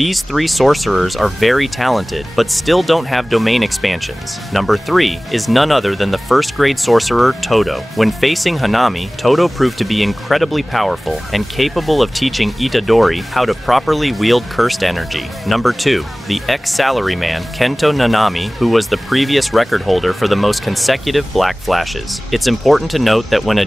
These three sorcerers are very talented, but still don't have domain expansions. Number 3 is none other than the first grade sorcerer Todo. When facing Hanami, Todo proved to be incredibly powerful and capable of teaching Itadori how to properly wield cursed energy. Number 2, the ex-salaryman Kento Nanami, who was the previous record holder for the most consecutive black flashes. It's important to note that when a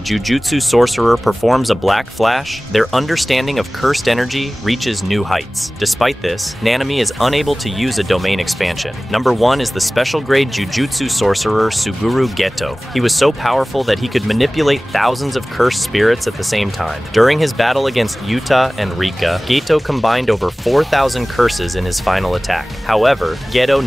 Jujutsu sorcerer performs a black flash, their understanding of cursed energy reaches new heights. Despite this, Nanami is unable to use a domain expansion. Number 1 is the special grade Jujutsu sorcerer Suguru Geto. He was so powerful that he could manipulate thousands of cursed spirits at the same time. During his battle against Yuta and Rika, Geto combined over 4,000 curses in his final attack. However, Geto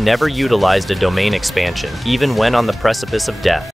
never utilized a domain expansion, even when on the precipice of death.